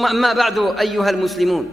ثم أما بعد أيها المسلمون.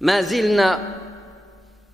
ما زلنا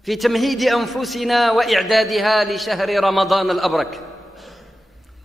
في تمهيد أنفسنا وإعدادها لشهر رمضان الأبرك.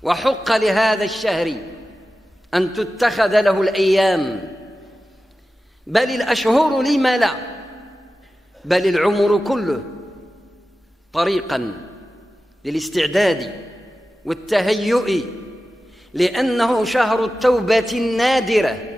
وحق لهذا الشهر أن تتخذ له الأيام. بل الأشهر لما لا بل العمر كله طريقا للاستعداد والتهيؤ لأنه شهر التوبة النادرة.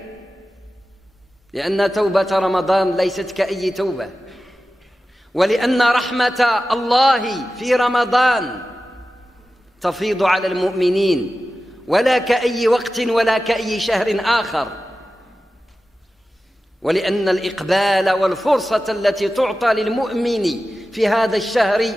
لأن توبة رمضان ليست كأي توبة. ولأن رحمة الله في رمضان تفيض على المؤمنين ولا كأي وقت ولا كأي شهر آخر. ولأن الإقبال والفرصة التي تعطى للمؤمن في هذا الشهر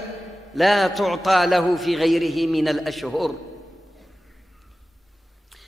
لا تعطى له في غيره من الأشهر.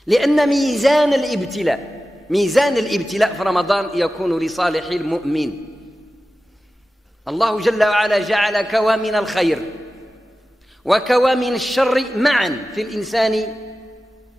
لأن ميزان الإبتلاء ميزان الابتلاء في رمضان يكون لصالح المؤمن. الله جل وعلا جعل كوامن الخير وكوامن الشر معا في الإنسان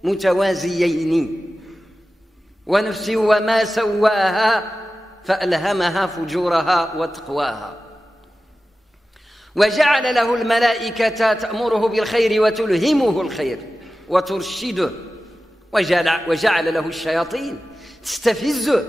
متوازيين. ونفس وما سواها فألهمها فجورها وتقواها. وجعل له الملائكة تأمره بالخير وتلهمه الخير وترشده. وجعل, وجعل له الشياطين تستفزه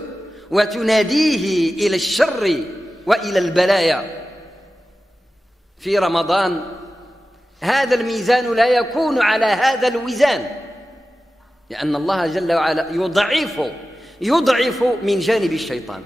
وتناديه إلى الشر وإلى البلايا. في رمضان هذا الميزان لا يكون على هذا الوزان لأن الله جل وعلا يضعف يضعف من جانب الشيطان.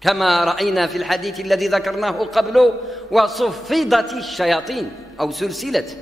كما رأينا في الحديث الذي ذكرناه قبل وصفدت الشياطين أو سلسلت.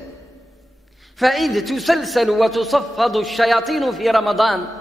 فإذ تسلسل وتصفد الشياطين في رمضان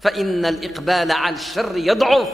فإن الإقبال على الشر يضعف.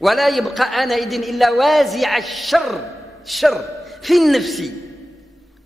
ولا يبقى آنئذ إلا وازع الشر الشر في النفس.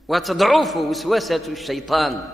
وتضعف وسوسة الشيطان.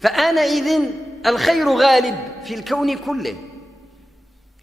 فآنئذ الخير غالب في الكون كله.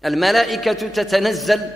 الملائكة تتنزل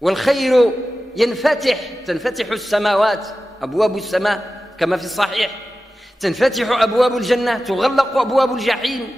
والخير ينفتح تنفتح السماوات أبواب السماء كما في الصحيح. تنفتح أبواب الجنة تغلق أبواب الجحيم.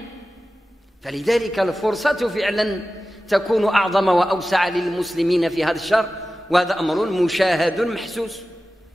فلذلك الفرصة فعلا تكون أعظم وأوسع للمسلمين في هذا الشهر. وهذا أمر مشاهد محسوس.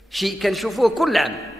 شيء كنشوفوه كل عام.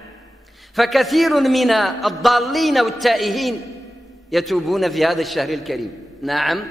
فكثير من الضالين والتائهين يتوبون في هذا الشهر الكريم. نعم.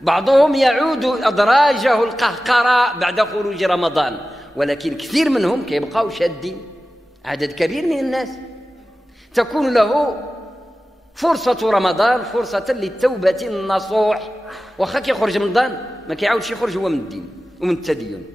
بعضهم يعود أدراجه القهقراء بعد خروج رمضان. ولكن كثير منهم كيبقاو شادين. عدد كبير من الناس. تكون له فرصة رمضان فرصة للتوبة النصوح واخا كيخرج من رمضان ما كيعاودش يخرج هو من الدين ومن التدين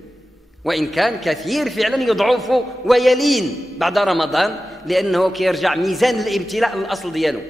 وإن كان كثير فعلا يضعف ويلين بعد رمضان لأنه كيرجع ميزان الابتلاء للأصل ديالو.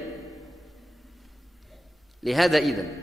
لهذا إذن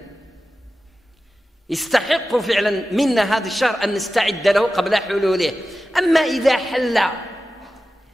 يستحق فعلا منا هذا الشهر أن نستعد له قبل حلوله. أما إذا حل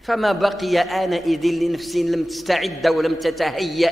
فما بقي آنئذ لنفس لم تستعد ولم تتهيأ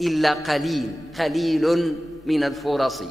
إلا قليل قليل من الفرص.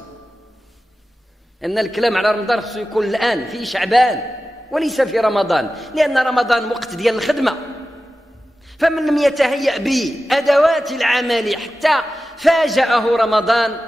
أن الكلام على رمضان خصو يكون الآن في شعبان وليس في رمضان لأن رمضان وقت ديال الخدمة. فمن لم يتهيأ بأدوات العمل حتى فاجأه رمضان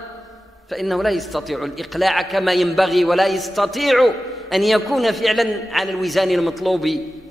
فإنه لا يستطيع الإقلاع كما ينبغي ولا يستطيع أن يكون فعلا على الوزان المطلوب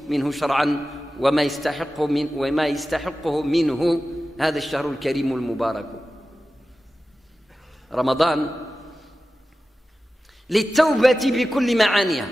منه شرعا. وما يستحق من وما يستحقه منه هذا الشهر الكريم المبارك. رمضان للتوبة بكل معانيها.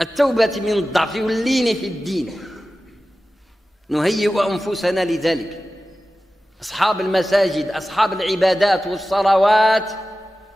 التوبة من الضعف واللين في الدين. نهيئ أنفسنا لذلك. أصحاب المساجد أصحاب العبادات والصلوات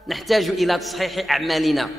نحتاج إلى تصحيح أعمالنا.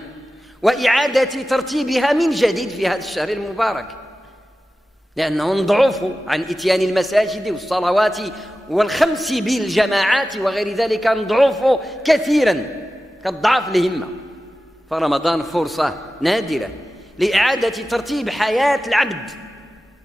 وإعادة ترتيبها من جديد في هذا الشهر المبارك. لأنه نضعف عن إتيان المساجد والصلوات والخمس بالجماعات وغير ذلك نضعف كثيرا كالضعف الهمة فرمضان فرصة نادرة لإعادة ترتيب حياة العبد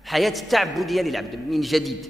حياة التعبدية للعبد من جديد.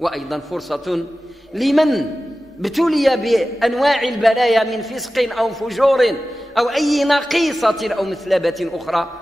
وأيضا فرصة لمن ابتلي بأنواع البلايا من فسق أو فجور أو أي نقيصة أو مثلبة أخرى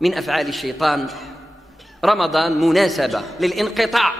من أفعال الشيطان. رمضان مناسبة للانقطاع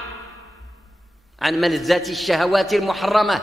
عن ملذات الشهوات المحرمة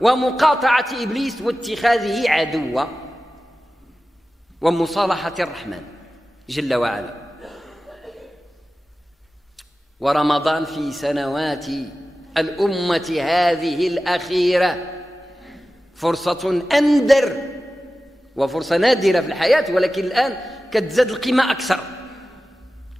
ومقاطعة إبليس واتخاذه عدوا ومصالحة الرحمن جل وعلا. ورمضان في سنوات الأمة هذه الأخيرة فرصة أندر وفرصة نادرة في الحياة ولكن الآن كتزاد القيمة أكثر.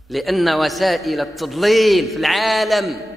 لأن وسائل التضليل في العالم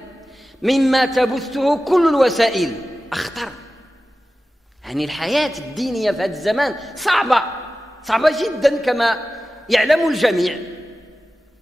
مما تبثه كل الوسائل. أخطر. يعني الحياة الدينية في هذا الزمان صعبة صعبة جدا كما يعلم الجميع.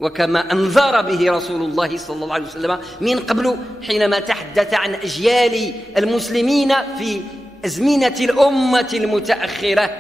وكما أنذر به رسول الله صلى الله عليه وسلم من قبل حينما تحدث عن أجيال المسلمين في أزمنة الأمة المتأخرة.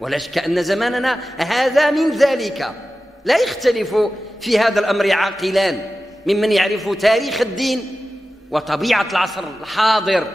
ولا شك أن زماننا هذا من ذلك. لا يختلف في هذا الأمر عاقلان ممن يعرف تاريخ الدين وطبيعة العصر الحاضر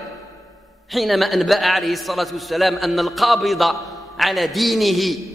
حينما أنبأ عليه الصلاة والسلام أن القابض على دينه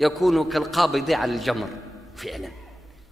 يكون كالقابض على الجمر فعلا.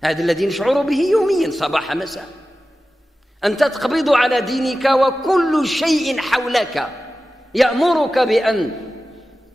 هذا الذي نشعر به يوميا صباح مساء. أنت تقبض على دينك وكل شيء حولك يأمرك بأن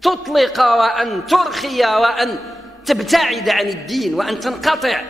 تطلق وأن ترخي وأن تبتعد عن الدين وأن تنقطع.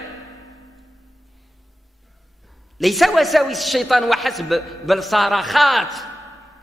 ليس وساوس الشيطان وحسب بل صرخات.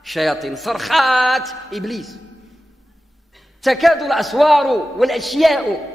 شياطين صرخات. إبليس. تكاد الأسوار والأشياء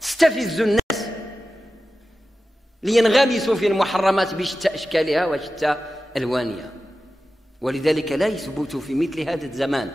تستفز الناس. لينغمسوا في المحرمات بشتى أشكالها وشتى ألوانها. ولذلك لا يثبت في مثل هذا الزمان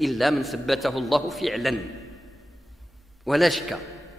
إلا من ثبته الله فعلا. ولا شك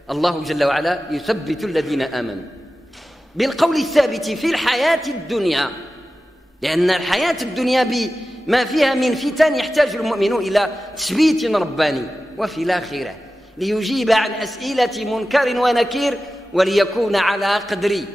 الله جل وعلا يثبت الذين آمنوا بالقول الثابت في الحياة الدنيا لأن الحياة الدنيا بما فيها من فتن يحتاج المؤمن إلى تثبيت رباني وفي الآخرة ليجيب عن أسئلة منكر ونكير وليكون على قدر.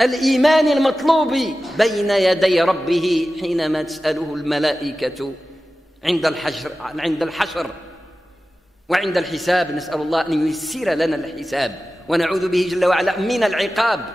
الإيمان المطلوب بين يدي ربه حينما تسأله الملائكة عند الحشر عند الحشر. وعند الحساب نسأل الله أن ييسر لنا الحساب ونعوذ به جل وعلا من العقاب.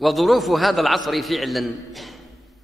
وظروف هذا العصر فعلا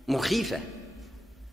مخيفة.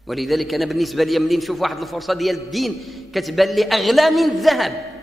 ولذلك أنا بالنسبة لي ملي نشوف واحد الفرصة ديال الدين كتبان لي أغلى من الذهب.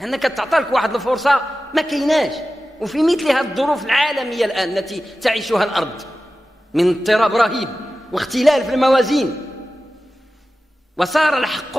أنك تعطى لك واحد الفرصة ما كيناش وفي مثل هذه الظروف العالمية الآن التي تعيشها الأرض من اضطراب رهيب. واختلال في الموازين. وصار الحق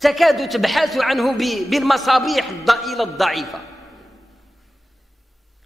تكاد تبحث عنه بالمصابيح الضئيلة الضعيفة.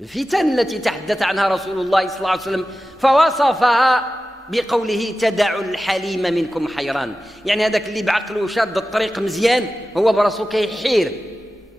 الفتن التي تحدث عنها رسول الله صلى الله عليه وسلم فوصفها بقوله تدع الحليم منكم حيران. يعني هذاك اللي بعقله شاد الطريق مزيان هو براسو كيحير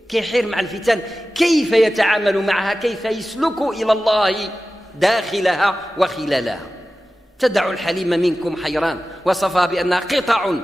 كيحير مع الفتن. كيف يتعامل معها؟ كيف يسلك إلى الله داخلها وخلالها؟ تدع الحليم منكم حيران وصفها بأنها قطع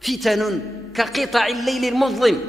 فتن كقطع الليل المظلم.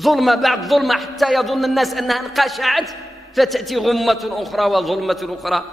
ظلمة بعد ظلمة حتى يظن الناس أنها انقشعت فتأتي غمة أخرى وظلمة أخرى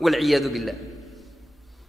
والعياذ بالله.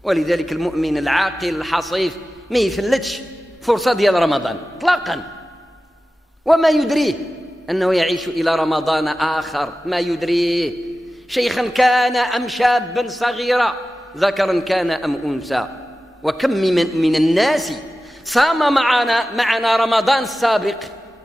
ولذلك المؤمن العاقل الحصيف ما يفلتش فرصة ديال رمضان اطلاقا. وما يدريه أنه يعيش إلى رمضان آخر ما يدريه. شيخا كان أم شابا صغيرا ذكرا كان أم أنثى. وكم من, من الناس صام معنا معنا رمضان السابق.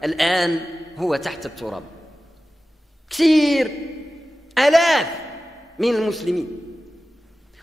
الآن هو تحت التراب. كثير. آلاف من المسلمين.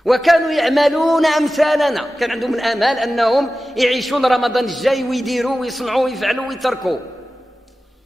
وكانوا يعملون أمثالنا. كان عندهم الآمال أنهم يعيشون رمضان الجاي ويديروا ويصنعوا ويفعلوا ويتركوا.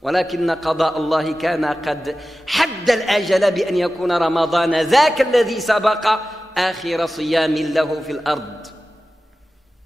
ولكن قضاء الله كان قد حد الأجل بأن يكون رمضان ذاك الذي سبق آخر صيام له في الأرض.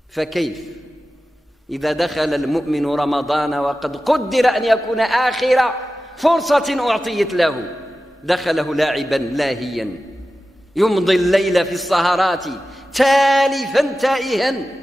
فكيف؟ إذا دخل المؤمن رمضان وقد قدر أن يكون آخر فرصة أعطيت له. دخله لاعبا لاهيا. يمضي الليل في السهرات تالفا تائها.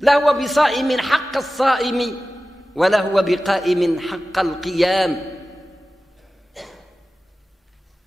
لا هو بصائم حق الصائم ولا هو بقائم حق القيام.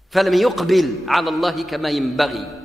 فلم يقبل على الله كما ينبغي.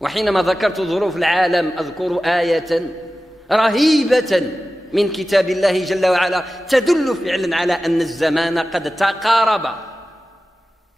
وحينما ذكرت ظروف العالم أذكر آية رهيبة من كتاب الله جل وعلا تدل فعلا على أن الزمان قد تقارب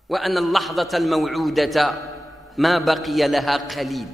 وأن اللحظة الموعودة ما بقي لها قليل.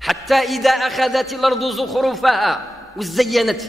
حتى إذا أخذت الأرض زخرفها وزينت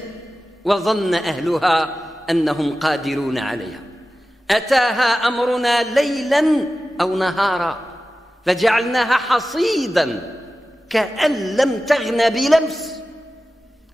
وظن أهلها أنهم قادرون عليها. أتاها أمرنا ليلا أو نهارا فجعلناها حصيدا كأن لم تغن بلمس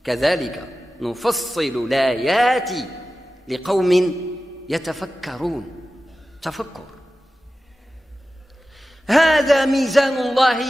كذلك نفصل الآيات لقوم يتفكرون. تفكر. هذا ميزان الله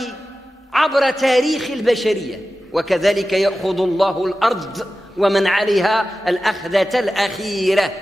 عبر تاريخ البشرية وكذلك يأخذ الله الأرض ومن عليها الأخذة الأخيرة.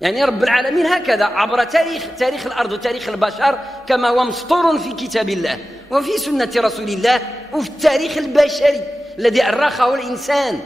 يعني رب العالمين هكذا عبر تاريخ تاريخ الأرض وتاريخ البشر كما هو مسطور في كتاب الله وفي سنة رسول الله وفي التاريخ البشري الذي أرخه الإنسان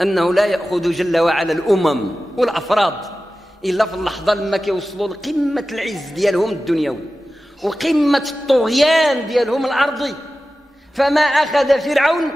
أنه لا يأخذ جل وعلا الأمم والأفراد إلا في اللحظة لما كيوصلوا لقمة العز ديالهم الدنيوي وقمة الطغيان ديالهم الأرضي. فما أخذ فرعون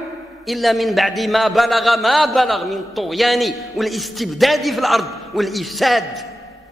إلا من بعد ما بلغ ما بلغ من الطغيان والاستبداد في الأرض والإفساد.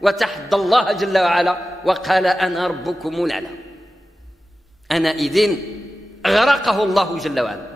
وتحدى الله جل وعلا وقال أنا ربكم الأعلى. أنا إذن غرقه الله جل وعلا.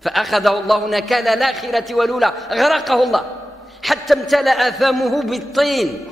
فأخذه الله نكال الآخرة والأولى. غرقه الله. حتى امتلأ فمه بالطين.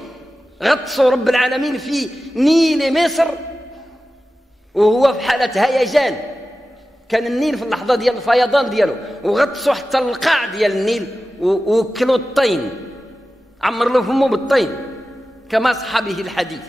غطسوا رب العالمين في نيل مصر. وهو في حالة هيجان. كان النيل في اللحظة ديال الفيضان ديالو وغطسوا حتى القاع ديال النيل وكلوا الطين. عمر له فمه بالطين كما صح به الحديث.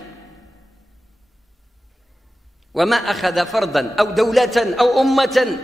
وما أخذ فردا أو دولة أو أمة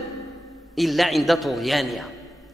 إلا عند طغيانها.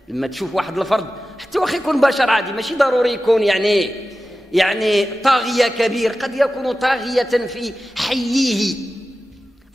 لما تشوف واحد الفرد حتى واخا يكون بشر عادي ماشي ضروري يكون يعني يعني طاغية كبير قد يكون طاغية في حيه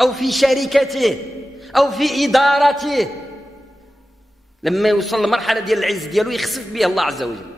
أو في شركته. أو في إدارته. لما يوصل لمرحلة ديال العز ديالو يخسف بها الله عز وجل.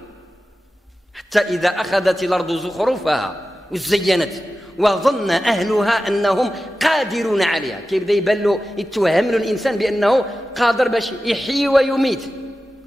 حتى إذا أخذت الأرض زخرفها وزينت وظن أهلها أنهم قادرون عليها. كيبدا يبان له يتوهم له الإنسان بأنه قادر باش يحيي ويميت.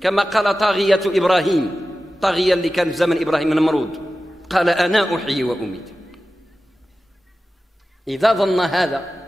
كما قال طاغية إبراهيم. طاغية اللي كان في زمن إبراهيم النمرود قال أنا أحيي وأميت. إذا ظن هذا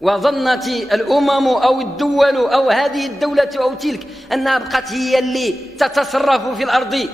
وظنت الأمم أو الدول أو هذه الدولة أو تلك أنها بقت هي اللي تتصرف في الأرض.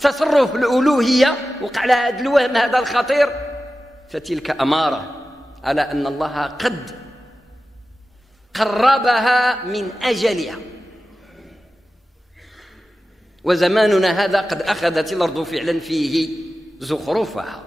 تصرف الألوهية. وقع لها هذا الوهم هذا الخطير. فتلك أمارة على أن الله قد قربها من أجلها. وزماننا هذا قد أخذت الأرض فعلا فيه زخرفها.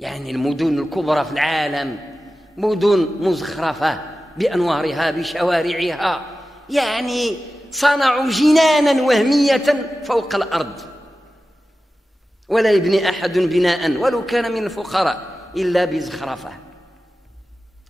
يعني المدن الكبرى في العالم. مدن مزخرفة بأنوارها بشوارعها. يعني صنعوا جنانا وهمية فوق الأرض. ولا يبني أحد بناء ولو كان من الفقراء إلا بزخرفة.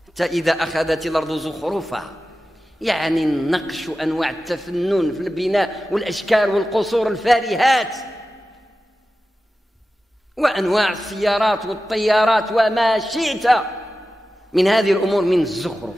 حتى إذا أخذت الأرض زخرفها يعني النقش وأنواع التفنن في البناء والأشكال والقصور الفارهات. وأنواع السيارات والطيارات وما شئت. من هذه الأمور من الزخرف.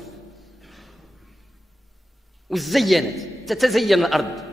وزينت تتزين الأرض.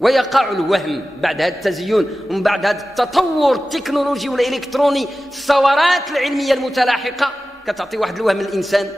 ويقع الوهم بعد هذا التزيين ومن بعد هذا التطور التكنولوجي والإلكتروني الثورات العلمية المتلاحقة كتعطي واحد الوهم للإنسان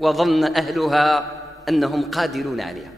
وظن أهلها أنهم قادرون عليها.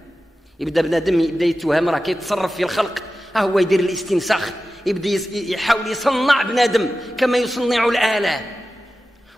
يبدأ بنادم يبدأ يتوهم راه كيتصرف في الخلق. ها هو يدير الاستنساخ يبدأ يحاول يصنع بنادم كما يصنع الآلة.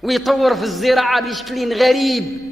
ويطور في الزراعة بشكل غريب.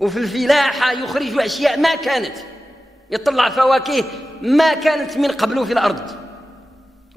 وفي الفلاحة يخرج أشياء ما كانت. يطلع فواكه ما كانت من قبل في الأرض.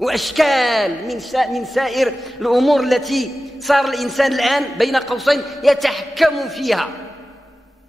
وأشكال من من سائر الأمور التي صار الإنسان الآن بين قوسين يتحكم فيها.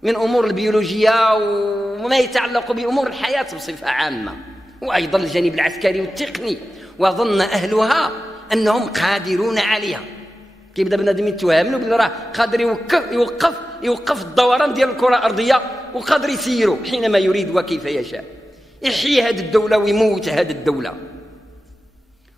من أمور البيولوجية وما يتعلق بأمور الحياة بصفة عامة. وأيضا الجانب العسكري والتقني. وظن أهلها أنهم قادرون عليها. كيبدا بنادم يتوهم له راه قادر يوقف يوقف يوقف الدوران ديال الكرة الأرضية وقادر يسيروا حينما يريد وكيف يشاء. يحيي هذه الدولة ويموت هذه الدولة.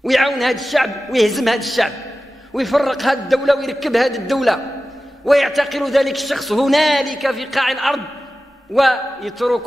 ويعاون هذا الشعب ويهزم هذا الشعب. ويفرق هذه الدولة ويركب هذه الدولة. ويعتقل ذلك الشخص هنالك في قاع الأرض ويترك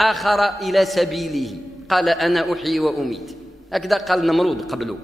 آخر إلى سبيله. قال أنا أحيي وأميت. هكذا قال نمرود قبله.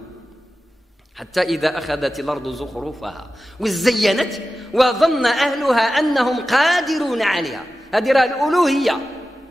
حتى إذا أخذت الأرض زخرفها وزينت وظن أهلها أنهم قادرون عليها. هذه راه الألوهية.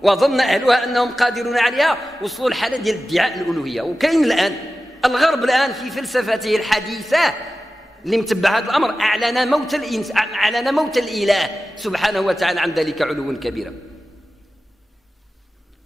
وظن أهلها أنهم قادرون عليها. وصلوا الحالة ديال ادعاء الألوهية. وكاين الآن الغرب الآن في فلسفته الحديثة اللي متبع هذا الأمر أعلن موت الإنس أعلن موت الإله. سبحانه وتعالى عن ذلك علوا كبيرا.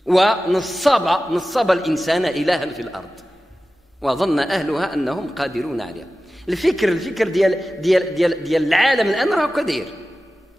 ونصب نصب الإنسان إلها في الأرض. وظن أهلها أنهم قادرون عليها. الفكر الفكر ديال ديال ديال ديال العالم الآن راه كدير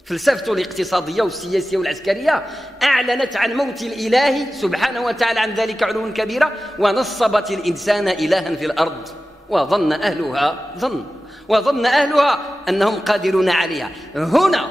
فلسفته الاقتصادية والسياسية والعسكرية أعلنت عن موت الإله سبحانه وتعالى عن ذلك علوا كبيرا ونصبت الإنسان إلها في الأرض. وظن أهلها ظن. وظن أهلها أنهم قادرون عليها. هنا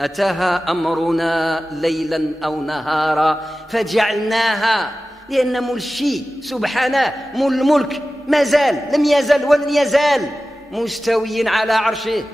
أتاها أمرنا ليلا أو نهارا فجعلناها لأن مول الشيء سبحانه مول الملك ما زال لم يزل ولن يزال مستوي على عرشه.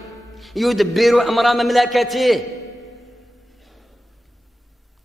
يدبر أمر مملكته.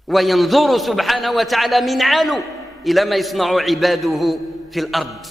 وينظر سبحانه وتعالى من علو إلى ما يصنع عباده في الأرض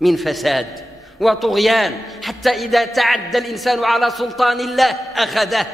من فساد وطغيان. حتى إذا تعدى الإنسان على سلطان الله أخذه.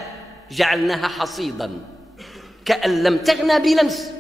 جعلناها حصيدا. كأن لم تغنى بلمس.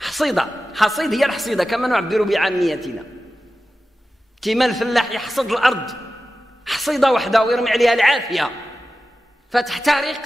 حصيدة. حصيد هي الحصيدة كما نعبر بعاميتنا. كما الفلاح يحصد الأرض. حصيدة واحدة ويرمي عليها العافية. فتحترق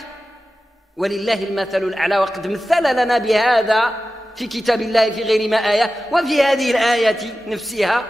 ولله المثل الأعلى وقد مثل لنا بهذا في كتاب الله في غير ما آية. وفي هذه الآية نفسها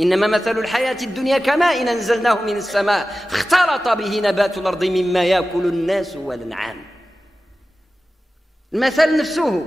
إنما مثل الحياة الدنيا كماء أنزلناه من السماء. اختلط به نبات الأرض مما يأكل الناس والأنعام. المثل نفسه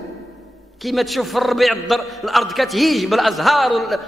كما تشوف في الربيع الضر الأرض كتهيج بالأزهار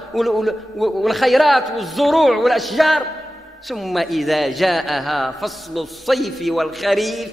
والخيرات والزروع والأشجار. ثم إذا جاءها فصل الصيف والخريف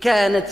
كانت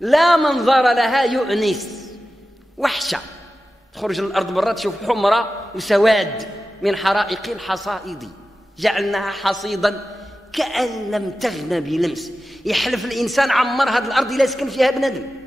لا منظر لها يؤنس. وحشة. تخرج للأرض برا تشوف حمرة وسواد من حرائق الحصائد. جعلناها حصيدا كأن لم تغنى بلمس. يحلف الإنسان عمر هذه الأرض إلا سكن فيها بنادم.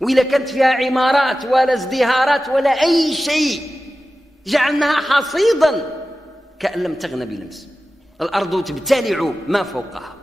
وإلا كانت فيها عمارات ولا ازدهارات ولا أي شيء جعلناها حصيدا كأن لم تغنى بلمس الأرض تبتلع ما فوقها.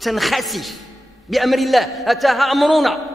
تنخسف بأمر الله. أتاها أمرنا.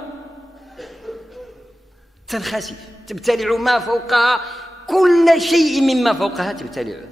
تنخسف. تبتلع ما فوقها. كل شيء مما فوقها تبتلعه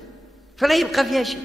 فلا يبقى فيها شيء.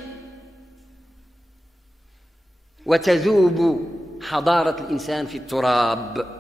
وتذوب حضارة الإنسان في التراب.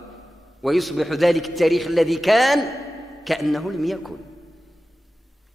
ويصبح ذلك التاريخ الذي كان كأنه لم يكن.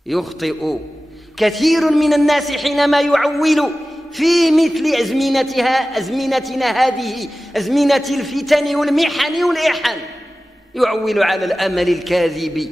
يخطئ كثير من الناس حينما يعول في مثل أزمنتها أزمنتنا هذه أزمنة الفتن والمحن والإحن. يعول على الأمل الكاذب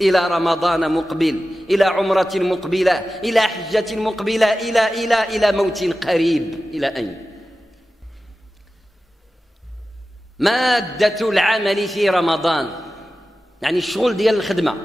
إلى رمضان مقبل إلى عمرة مقبلة إلى حجة مقبلة إلى إلى إلى موت قريب. إلى أين؟ مادة العمل في رمضان. يعني الشغل ديال الخدمة.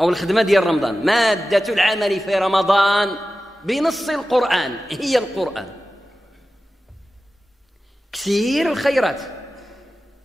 أو الخدمة ديال رمضان. مادة العمل في رمضان بنص القرآن. هي القرآن. كثير الخيرات.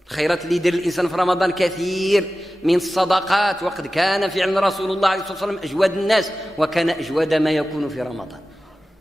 الخيرات اللي يدير الإنسان في رمضان كثير. من الصدقات. وقد كان فعل رسول الله عليه الصلاه والسلام أجود الناس. وكان أجود ما يكون في رمضان.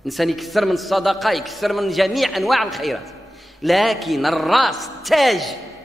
الانسان يكثر من الصدقة يكثر من جميع أنواع الخيرات. لكن الراس تاج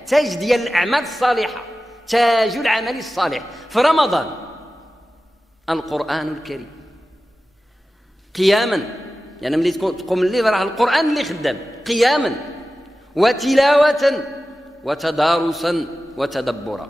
تاج ديال الأعمال الصالحة تاج العمل الصالح. في رمضان القرآن الكريم. قياما يعني ملي تقوم الليل راه القرآن اللي خدام قياما وتلاوة وتدارسا وتدبرا.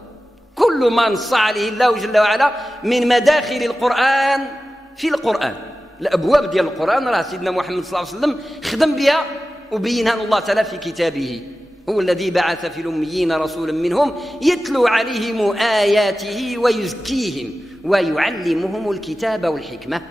كل ما نص عليه الله جل وعلا من مداخل القرآن في القرآن. الأبواب ديال القرآن راه سيدنا محمد صلى الله عليه وسلم خدم بها وبينها الله تعالى في كتابه. هو الذي بعث في الأميين رسولا منهم يتلو عليهم آياته ويزكيهم ويعلمهم الكتاب والحكمة.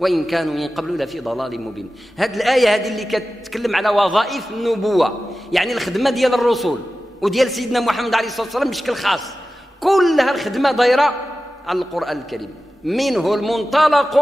وإن كانوا من قبل لفي ضلال مبين. هذه الآية هذه اللي كتكلم على وظائف النبوة. يعني الخدمة ديال الرسل وديال سيدنا محمد عليه الصلاة والسلام بشكل خاص. كلها الخدمة دايرة على القرآن الكريم. منه المنطلق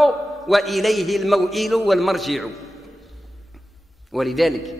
وإليه الموئل والمرجع. ولذلك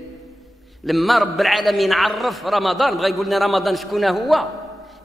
لما رب العالمين عرف رمضان بغى يقول لنا رمضان شكون هو؟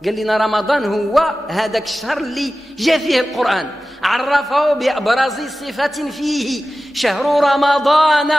قال لنا رمضان هو هذاك الشهر اللي جاء فيه القرآن. عرفه بأبرز صفة فيه شهر رمضان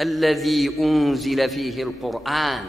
الذي أنزل فيه القرآن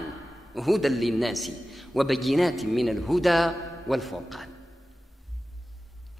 هدى للناس وبينات من الهدى والفرقان.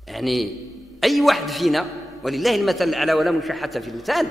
يعني أي واحد فينا ولله المثل الأعلى ولا مشحة في المثال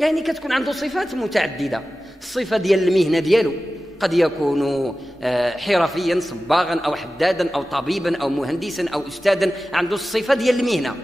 يعني كتكون عنده صفات متعددة. الصفة ديال المهنة ديالو قد يكون آه، حرفيا صباغا أو حدادا أو طبيبا أو مهندسا أو أستاذا. عنده الصفة ديال المهنة.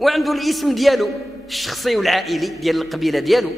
وعنده الاسم ديالو الشخصي والعائلي ديال القبيلة ديالو.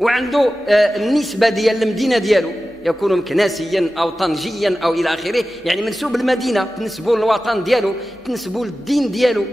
وعنده آه، النسبة ديال المدينة ديالو. يكون مكناسيا أو طنجيا أو إلى آخره. يعني منسوب المدينة تنسبوا للوطن ديالو تنسبوا للدين ديالو.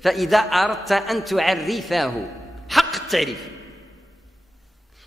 فإذا أردت أن تعرفه حق التعريف.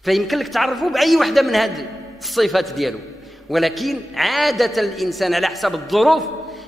فيمكن لك تعرفه بأي وحدة من هذه الصفات ديالو. ولكن عادة الإنسان على حسب الظروف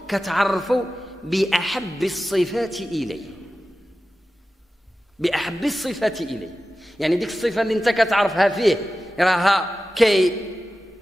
كتعرفوا بأحب الصفات إليه. بأحب الصفات إليه. يعني ديك الصفة اللي أنت كتعرفها فيه راها كي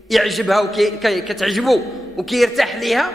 يعجبها وكي كتعجبو وكيرتاح ليها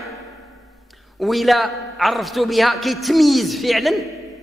وإلا عرفتو بها كيتميز فعلا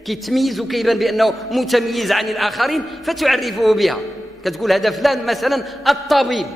كيتميز وكيبان بأنه متميز عن الآخرين فتعرفه بها. كتقول هذا فلان مثلا الطبيب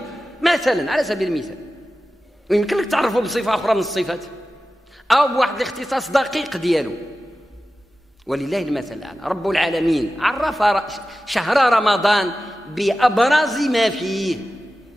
مثلا على سبيل المثال. ويمكن لك تعرفه بصفة أخرى من الصفات. أو بواحد الاختصاص دقيق ديالو. ولله المثل الأعلى رب العالمين عرف شهر رمضان بأبرز ما فيه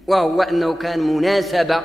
وهو أنه كان مناسبة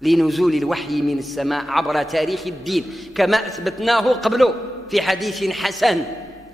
لنزول الوحي من السماء عبر تاريخ الدين كما أثبتناه قبله في حديث حسن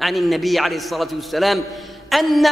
عن النبي عليه الصلاة والسلام أن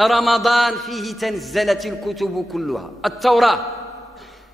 رمضان فيه تنزلت الكتب كلها. التوراة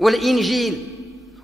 والإنجيل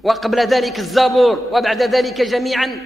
وقبل ذلك الزبور وبعد ذلك جميعا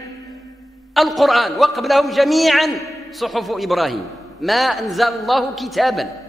القرآن وقبلهم جميعا صحف إبراهيم. ما أنزل الله كتابا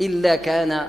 إلا كان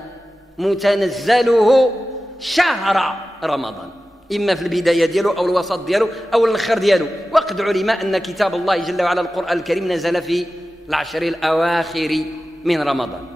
متنزله شهر رمضان. إما في البداية ديالو أو الوسط ديالو أو الآخر ديالو. وقد علم أن كتاب الله جل وعلا القرآن الكريم نزل في العشر الأواخر. من رمضان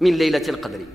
من ليلة القدر.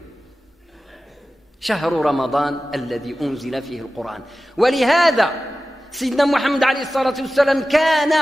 شهر رمضان الذي أنزل فيه القرآن. ولهذا سيدنا محمد عليه الصلاة والسلام كان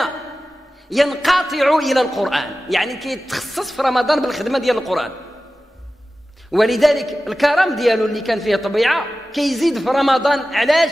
ينقطع إلى القرآن. يعني كيتخصص في رمضان بالخدمة ديال القرآن. ولذلك الكرم ديالو اللي كان فيه طبيعة كيزيد في رمضان علاش؟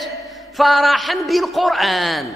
فرحا بالقرآن.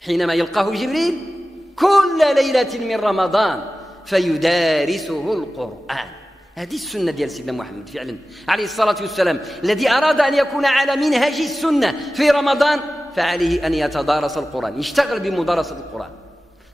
حينما يلقاه جبريل كل ليلة من رمضان فيدارسه القرآن. هذه السنة ديال سيدنا محمد فعلا. عليه الصلاة والسلام. الذي أراد أن يكون على منهج السنة في رمضان فعليه أن يتدارس القرآن. يشتغل بمدارسة القرآن.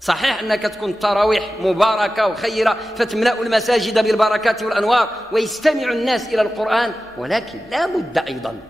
صحيح أنك تكون التراويح مباركة وخيرة فتملأ المساجد بالبركات والأنوار ويستمع الناس إلى القرآن ولكن لا بد أيضا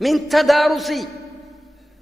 من تدارس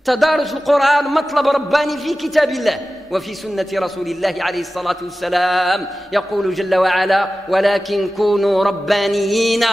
تدارس القرآن مطلب رباني في كتاب الله وفي سنة رسول الله عليه الصلاة والسلام. يقول جل وعلا ولكن كونوا ربانيين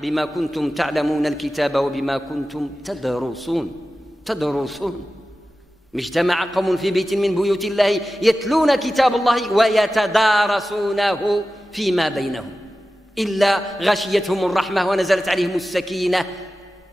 بما كنتم تعلمون الكتاب وبما كنتم تدرسون. تدرسون. اجتمع قوم في بيت من بيوت الله يتلون كتاب الله ويتدارسونه فيما بينهم. إلا غشيتهم الرحمة ونزلت عليهم السكينة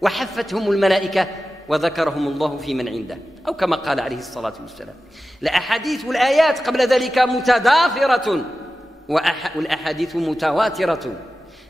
وحفتهم الملائكة وذكرهم الله في من عنده أو كما قال عليه الصلاة والسلام. الأحاديث والآيات قبل ذلك متضافرة والأحاديث متواترة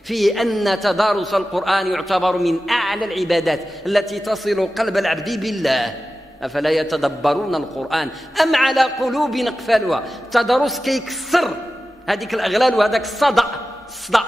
في أن تدارس القرآن يعتبر من أعلى العبادات التي تصل قلب العبد بالله. أفلا يتدبرون القرآن؟ أم على قلوب أقفالها؟ تدرس كيكسر هذيك الأغلال وهذاك الصدأ الصدأ.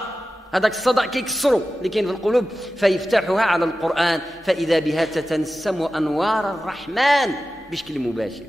هذاك الصدأ كيكسروا اللي كاين في القلوب فيفتحها على القرآن فإذا بها تتنسم أنوار الرحمن بشكل مباشر.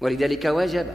ولذلك وجب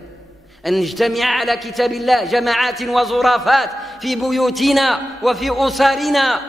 أن نجتمع على كتاب الله جماعات وزرافات في بيوتنا وفي أسرنا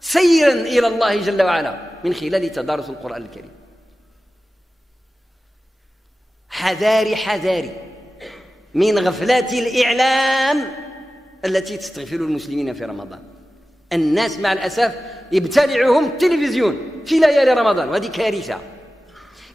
سيرا إلى الله جل وعلا من خلال تدارس القرآن الكريم. حذاري حذاري من غفلات الإعلام التي تستغفر المسلمين في رمضان. الناس مع الأسف يبتلعهم التلفزيون في ليالي رمضان وهذه كارثة.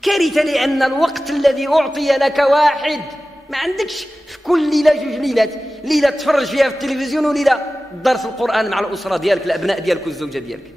كارثة لأن الوقت الذي أعطي لك واحد ما عندكش في كل ليلة جوج ليلات ليلة تفرج فيها في التلفزيون وليلة درس القرآن مع الأسرة ديالك الأبناء ديالك والزوجة ديالك.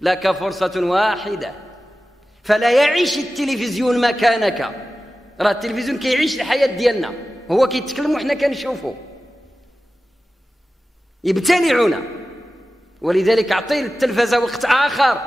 لك فرصة واحدة. فلا يعيش التلفزيون مكانك. راه التلفزيون كيعيش الحياة ديالنا. هو كيتكلم وحنا كنشوفو يبتلعنا ولذلك أعطي التلفزه وقت آخر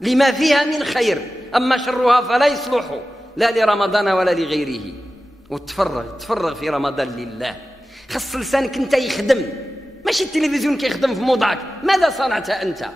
لما فيها من خير. أما شرها فلا يصلح لا لرمضان ولا لغيره. وتفرغ تفرغ في رمضان لله. خص لسانك أنت يخدم. ماشي التلفزيون كيخدم في موضعك. ماذا صنعت أنت؟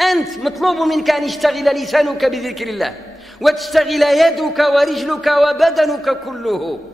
أنت مطلوب منك أن يشتغل لسانك بذكر الله. وتشتغل يدك ورجلك وبدنك كله.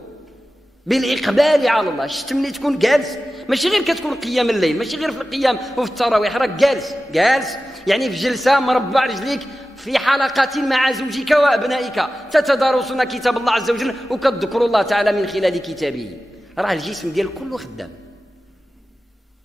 بالإقبال على الله. شفت ملي تكون جالس؟ ماشي غير كتكون قيام الليل ماشي غير في القيام وفي التراويح راك جالس جالس. يعني في جلسة مربع رجليك في حلقة مع زوجك وأبنائك. تتدارسون كتاب الله عز وجل وكتذكروا الله تعالى من خلال كتابه. راه الجسم ديال كله خدام.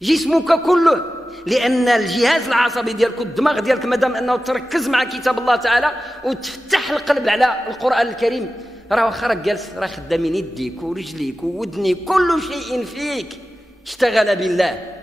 جسمك كله. لأن الجهاز العصبي ديالك الدماغ ديالك مادام أنه تركز مع كتاب الله تعالى وتفتح القلب على القرآن الكريم راه راك جالس راه خدامين يديك ورجليك وودنيك كل شيء فيك. اشتغل بالله.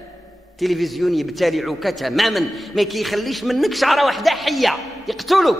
التلفزيون يبتلعك تماما. ما كيخليش منك شعرة واحدة حية. يقتلك.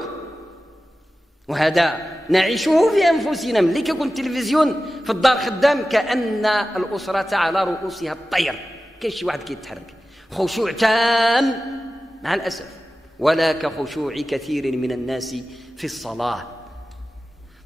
وهذا نعيشه في أنفسنا. ملي كيكون التلفزيون في الدار خدام كأن الأسرة على رؤوسها الطير. كاين شي واحد كيتحرك. خشوع تام. مع الأسف. ولا كخشوع كثير من الناس في الصلاة.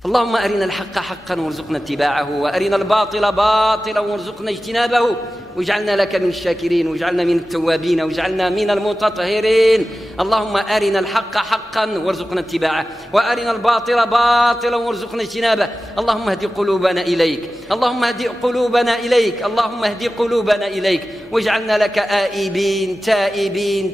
اللهم أرنا الحق حقا وارزقنا اتباعه وأرنا الباطل باطلا وارزقنا اجتنابه. واجعلنا لك من الشاكرين واجعلنا من التوابين واجعلنا من المتطهرين. اللهم أرنا الحق حقا وارزقنا اتباعه وأرنا الباطل باطلا وارزقنا اجتنابه. اللهم اهد قلوبنا إليك اللهم اهد قلوبنا إليك اللهم اهد قلوبنا إليك. واجعلنا لك آئبين تائبين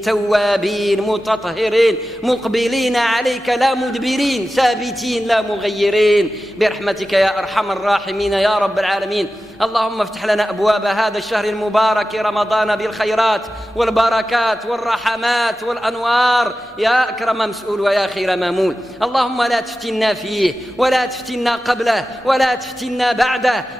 توابين متطهرين. مقبلين عليك لا مدبرين ثابتين لا مغيرين. برحمتك يا أرحم الراحمين يا رب العالمين. اللهم افتح لنا أبواب هذا الشهر المبارك رمضان بالخيرات والبركات والرحمات والأنوار. يا أكرم مسؤول ويا خير مامول اللهم لا تفتنا فيه ولا تفتنا قبله ولا تفتنا بعده.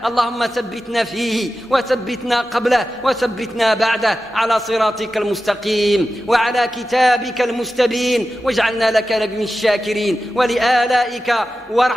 اللهم ثبتنا فيه وثبتنا قبله وثبتنا بعده على صراطك المستقيم وعلى كتابك المستبين. واجعلنا لك من الشاكرين ولآلائك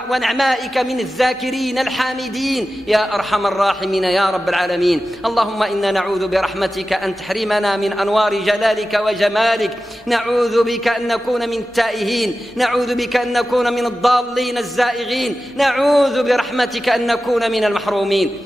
ونعمائك من الذاكرين الحامدين. يا أرحم الراحمين. الراحمين يا رب العالمين. اللهم إنا نعوذ برحمتك أن تحرمنا من أنوار جلالك وجمالك. نعوذ بك أن نكون من التائهين. نعوذ بك أن نكون من الضالين الزائغين. نعوذ برحمتك أن نكون من المحرومين.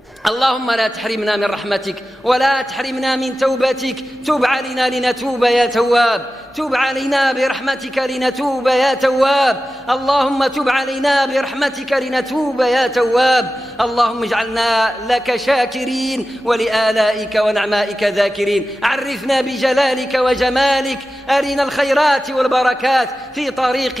اللهم لا تحرمنا من رحمتك ولا تحرمنا من توبتك. تب علينا لنتوب يا تواب. تب علينا برحمتك لنتوب يا تواب. اللهم تب علينا برحمتك لنتوب يا تواب. اللهم اجعلنا لك شاكرين ولآلائك ونعمائك ذاكرين. عرفنا بجلالك وجمالك. أرنا الخيرات والبركات في طريق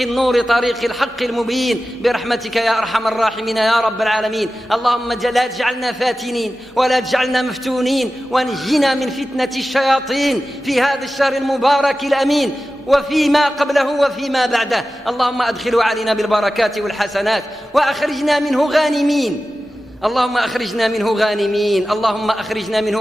النور طريق الحق المبين. برحمتك يا أرحم الراحمين يا رب العالمين. اللهم لا تجعلنا فاتنين ولا تجعلنا مفتونين. ونجنا من فتنة الشياطين في هذا الشهر المبارك الأمين. وفيما قبله وفيما بعده. اللهم أدخله علينا بالبركات والحسنات وأخرجنا منه غانمين. اللهم أخرجنا منه غانمين. اللهم أخرجنا منه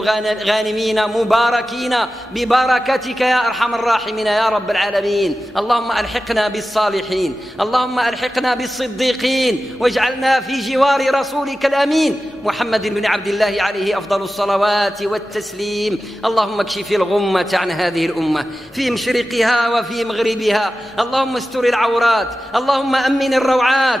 غانمين مباركين. ببركتك يا أرحم الراحمين يا رب العالمين. اللهم ألحقنا بالصالحين. اللهم ألحقنا بالصديقين. واجعلنا في جوار رسولك الأمين. محمد بن عبد الله عليه أفضل الصلوات والتسليم. اللهم اكشف الغمة عن هذه الأمة في مشرقها وفي مغربها. اللهم استر العورات اللهم أمن الروعات.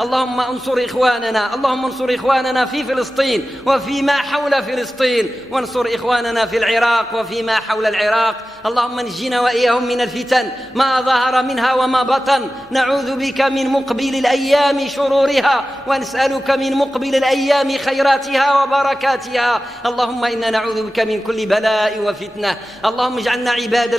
اللهم انصر إخواننا اللهم انصر إخواننا في فلسطين وفيما حول فلسطين. وانصر إخواننا في العراق وفيما حول العراق. اللهم نجينا وإياهم من الفتن ما ظهر منها وما بطن. نعوذ بك من مقبل الأيام شرورها ونسألك من مقبل الأيام خيراتها وبركاتها. اللهم إنا نعوذ بك من كل بلاء وفتنة. اللهم اجعلنا عبادا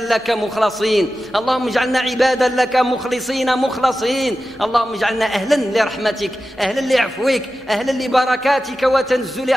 لك مخلصين. اللهم اجعلنا عبادا لك مخلصين مخلصين. اللهم اجعلنا أهلا لرحمتك أهلا لعفوك أهلا لبركاتك بركاتك وتنزل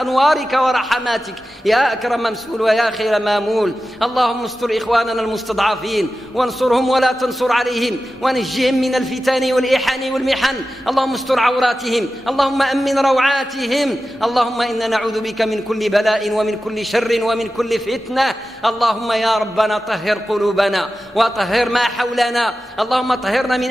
أنوارك ورحماتك. يا أكرم مسؤول ويا خير مأمول. اللهم استر إخواننا المستضعفين. وانصرهم ولا تنصر عليهم. ونجهم من الفتن والإحن والمحن. اللهم استر عوراتهم. اللهم أمن روعاتهم. بهم اللهم إنا نعوذ بك من كل بلاء ومن كل شر ومن كل فتنة. اللهم يا ربنا طهر قلوبنا وطهر ما حولنا. اللهم طهرنا من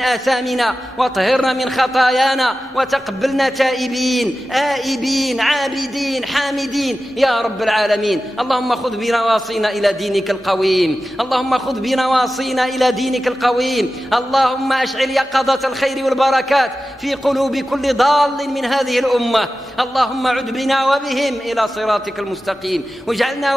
آثامنا وطهرنا من خطايانا وتقبلنا تائبين آئبين عابدين حامدين. يا رب العالمين. اللهم خذ بنواصينا إلى دينك القويم. اللهم خذ بنواصينا إلى دينك القويم. اللهم أشعل يقظة الخير والبركات في قلوب كل ضال من هذه الأمة. اللهم عد بنا وبهم إلى صراطك المستقيم واجعلنا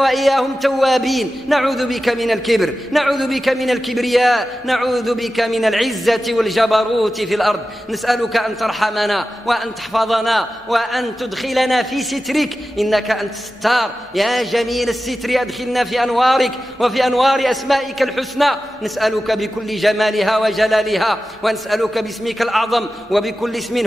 وإياهم توابين. نعوذ بك من الكبر نعوذ بك من الكبرياء نعوذ بك من العزة والجبروت في الأرض. نسألك أن ترحمنا وأن تحفظنا وأن تدخلنا في سترك. إنك أنت ستار يا جميل الستر أدخلنا في أنوارك وفي أنوار أسمائك الحسنى. نسألك بكل جمالها وجلالها ونسألك باسمك الأعظم وبكل اسم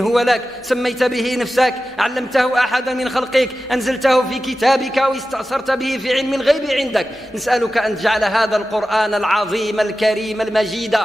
هو لك. سميت به نفسك علمته أحدا من خلقك أنزلته في كتابك أو استأثرت به في علم الغيب عندك. نسألك أن تجعل هذا القرآن العظيم الكريم المجيد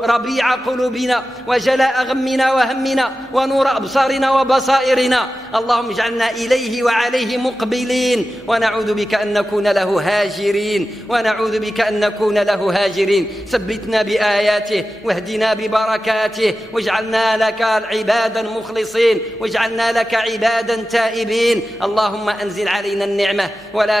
ربيع قلوبنا وجلاء غمنا وهمنا ونور أبصارنا وبصائرنا. اللهم اجعلنا إليه وعليه مقبلين. ونعوذ بك أن نكون له هاجرين. ونعوذ بك أن نكون له هاجرين. ثبتنا بآياته واهدنا ببركاته. واجعلنا لك عبادا مخلصين. واجعلنا لك عبادا تائبين. اللهم أنزل علينا النعمة ولا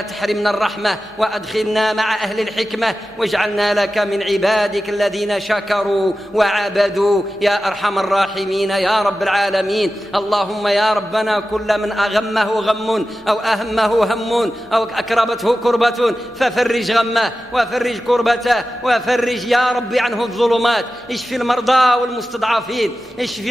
تحرمنا الرحمة وأدخلنا مع أهل الحكمة واجعلنا لك من عبادك الذين شكروا وعبدوا. يا أرحم الراحمين يا رب العالمين. اللهم يا ربنا كل من أغمه غم أو أهمه هم أو أكربته كربة ففرج غمه وفرج كربته وفرج يا رب عنه الظلمات. اشفي المرضى والمستضعفين اشفي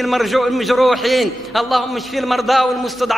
المجروحين. اللهم اشفي المرضى والمستضعفين.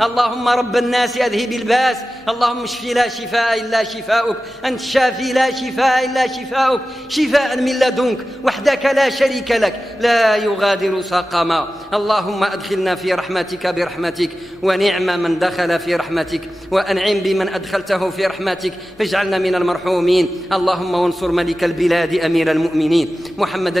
اللهم رب الناس أذهب الباس اللهم اشفي لا شفاء إلا شفاؤك. أنت الشافي لا شفاء إلا شفاؤك. شفاء من لدنك. وحدك لا شريك لك. لا يغادر سقما. اللهم أدخلنا في رحمتك برحمتك. ونعم من دخل في رحمتك. وأنعم بمن أدخلته في رحمتك. فاجعلنا من المرحومين. اللهم وانصر ملك البلاد أمير المؤمنين. محمدا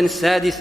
السادس.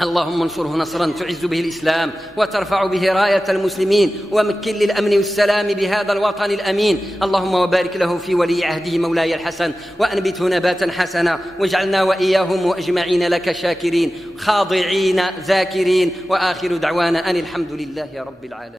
اللهم انصره نصرا تعز به الإسلام وترفع به راية المسلمين ومكن للأمن والسلام بهذا الوطن الأمين. اللهم وبارك له في ولي عهده مولاي الحسن وأنبته نباتا حسنا واجعلنا وإياهم وأجمعين لك شاكرين خاضعين ذاكرين وآخر دعوانا أن الحمد لله رب العالمين.